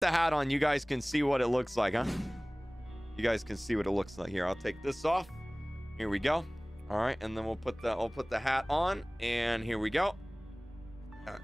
the hat on, you guys can see what it looks like, huh? You guys can see what it looks like here. I'll take this off. Here we go. All right, and then we'll put the I'll put the hat on, and here we go. Uh,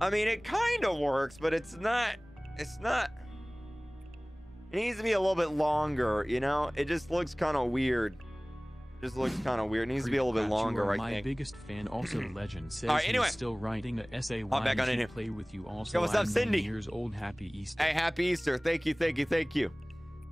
I mean, it kind of works, but it's not. It's not. It needs to be a little bit longer, you know. It just looks kind of weird. Just looks kind of weird. It needs to be a little bit you uh, longer, I my think. biggest fan. Also, Legend says All right, anyway. he's still writing a essay. Why back on in he here. play with you? Also, Yo, what's up, Cindy? Years old. Happy Easter. Hey, happy Easter. Thank you, thank you, thank you.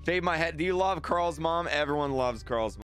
Shave my head. Do you love Carl's mom? Everyone loves Carl's